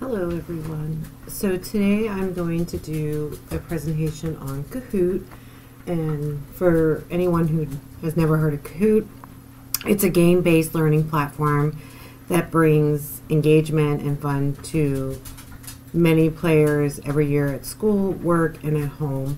Hello everyone. So today I'm going to do a presentation on Kahoot and for anyone who has never heard of Kahoot, it's a game-based learning platform that brings engagement and fun to many players every year at school, work, and at home.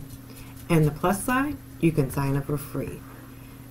And the plus side, you can sign up for free.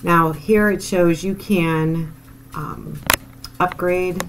Now here it shows you can um, upgrade,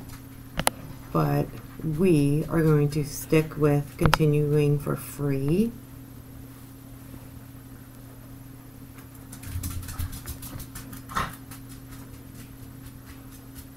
but we are going to stick with continuing for free.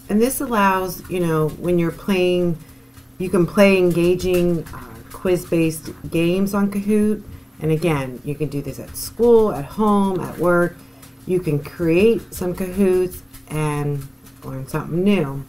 And this allows, you know, when you're playing, you can play engaging uh, quiz-based games on Kahoot. And again, you can do this at school, at home, at work. You can create some Kahoots and learn something new.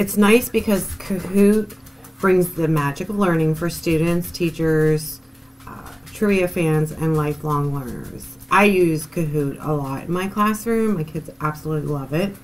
It's nice because Kahoot brings the magic of learning for students, teachers, uh, trivia fans, and lifelong learners. I use Kahoot a lot in my classroom. My kids absolutely love it.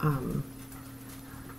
Um,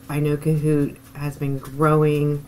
I know Kahoot has been growing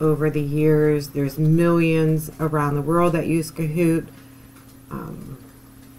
over the years. There's millions around the world that use Kahoot. Um,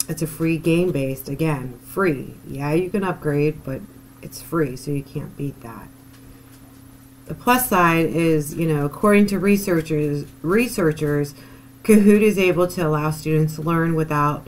it's a free game based, again, free. Yeah, you can upgrade, but it's free, so you can't beat that. The plus side is, you know, according to researchers, researchers, Kahoot is able to allow students to learn without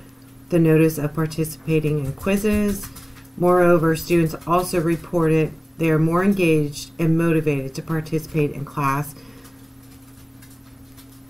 the notice of participating in quizzes. Moreover, students also reported they are more engaged and motivated to participate in class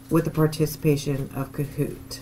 with the participation of Kahoot.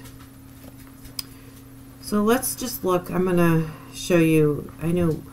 So let's just look. I'm going to show you. I know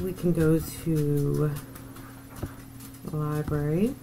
we can go to the library.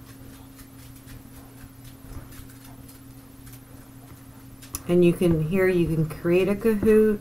And you can, here you can create a Kahoot.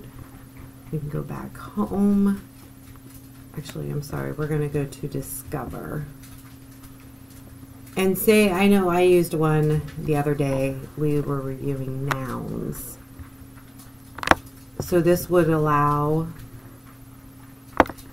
You can go back home. Actually, I'm sorry, we're going to go to Discover. And say, I know I used one the other day. We were reviewing nouns. So this would allow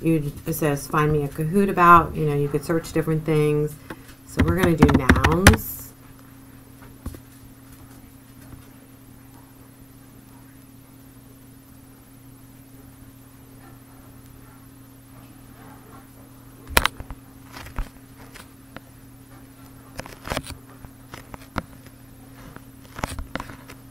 you, it says find me a Kahoot about, you know, you could search different things. So we're going to do nouns.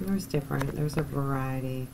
There's different, there's a variety.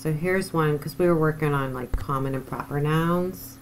So here's one, because we were working on like common and proper nouns.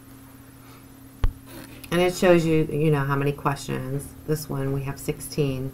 And it shows you, you know, how many questions. This one, we have 16.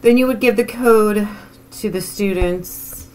Then you would give the code to the students,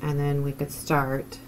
and then we could start.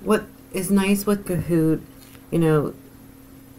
What is nice with Kahoot, you know,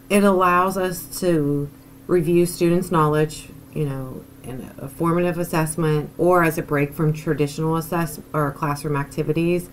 it allows us to review students' knowledge, you know, in a formative assessment or as a break from traditional assess or classroom activities.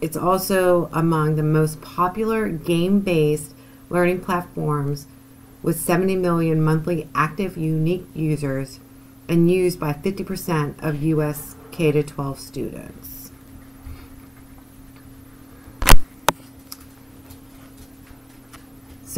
It's also among the most popular game-based learning platforms with 70 million monthly active unique users and used by 50% of U.S. K-12 students.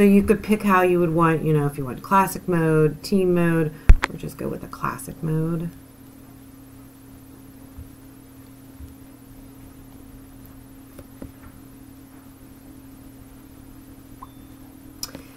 So you could pick how you would want, you know, if you want classic mode, team mode, or just go with the classic mode.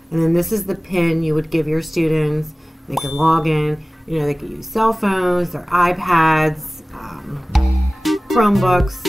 And then this is the pin you would give your students. They can log in. You know, they can use cell phones, their iPads, um, Chromebooks.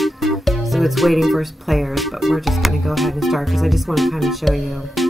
So it's waiting for players, but we're just going to go ahead and start because I just want to kind of show you.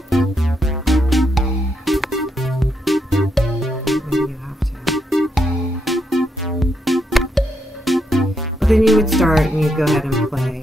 Then you would start and you'd go ahead and play.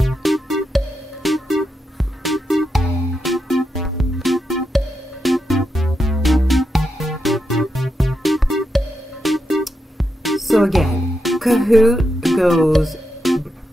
So again, Kahoot goes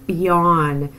beyond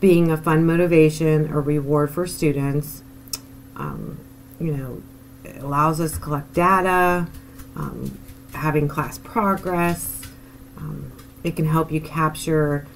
being a fun motivation or reward for students. Um, you know, it allows us to collect data, um, having class progress. Um, it can help you capture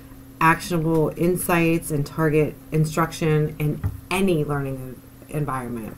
actionable insights and target instruction in any learning environment.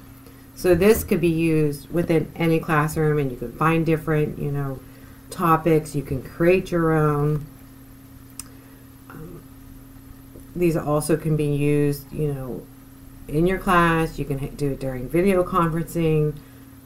So this could be used within any classroom and you can find different, you know, topics. You can create your own. Um, these also can be used, you know, in your class. You can do it during video conferencing.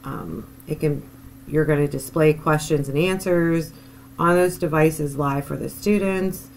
Um, it can, you're going to display questions and answers on those devices live for the students.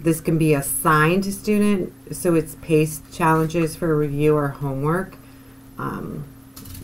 This can be assigned to student, so it's paced challenges for review or homework. Um,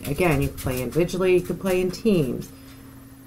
again, you can play individually, you can play in teams.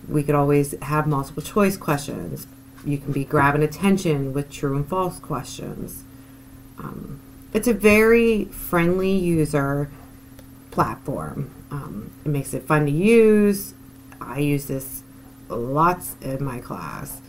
We could always have multiple choice questions. You can be grabbing attention with true and false questions. Um, it's a very friendly user platform. Um, it makes it fun to use. I use this lots in my class.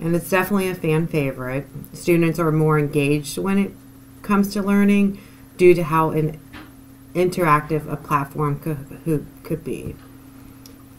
And it's definitely a fan favorite. Students are more engaged when it comes to learning due to how an interactive a platform could, could be.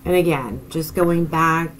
And again, just going back,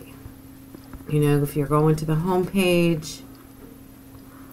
you know, if you're going to the home page,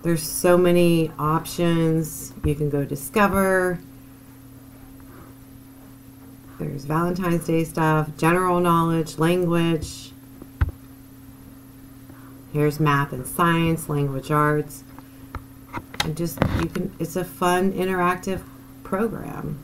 there's so many options. You can go discover. There's Valentine's Day stuff, general knowledge, language. Here's math and science, language arts. And just, you can, it's a fun, interactive program.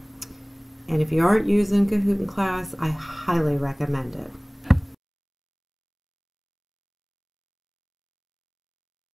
And if you aren't using Kahoot in class, I highly recommend it.